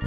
登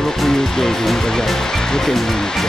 録有形文化財ロケの入居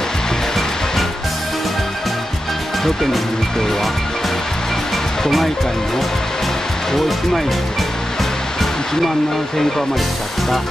ロケの入居は都内会の大石舞市1万7000個余り使った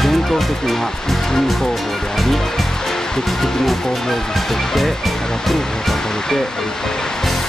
伝統的な一寸工法であり歴史的な工業物として高く評価されており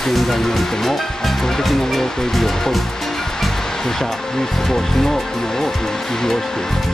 現在においても圧倒的な両手入りを誇り土砂流出防止の機能を利用しています。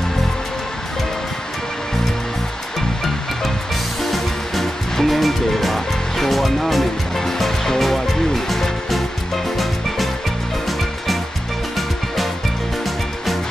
この園庭は昭和7年から昭和10年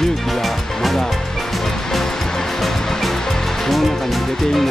重機がまだ世の中に出ていない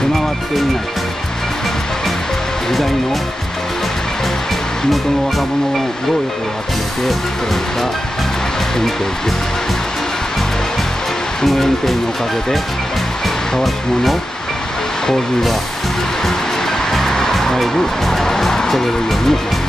出回っていない時代の地元の若者の労力を集めて作られた園庭です。この園庭のおかげで川下の洪水がだいぶ防げるようになりました。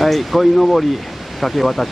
はい鯉のぼりかけ渡し、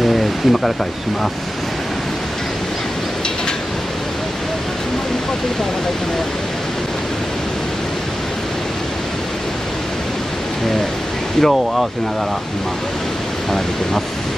えー今から開始します。えー色を合わせながら今奏でています。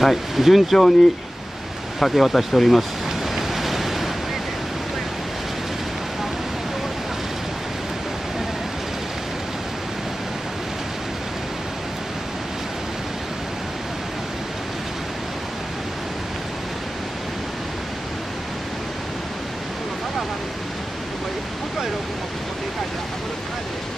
はい順調にかけ渡しております。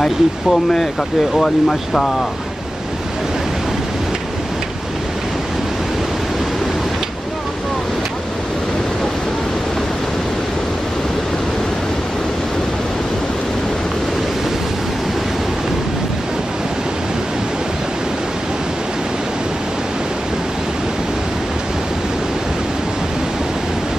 はい1本目かけ終わりました。はい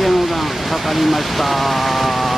上の段かかりました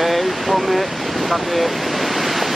えー、1本目かけ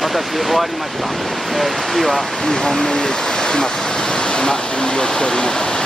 私終わりました、えー次は2本目にします。今準備をしております。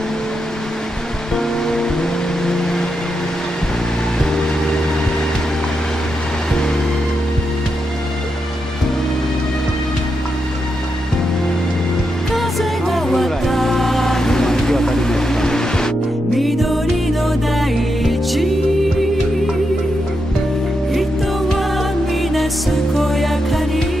やかに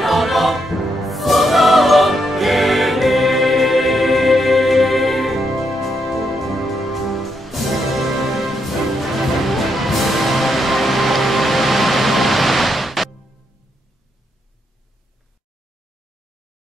la no.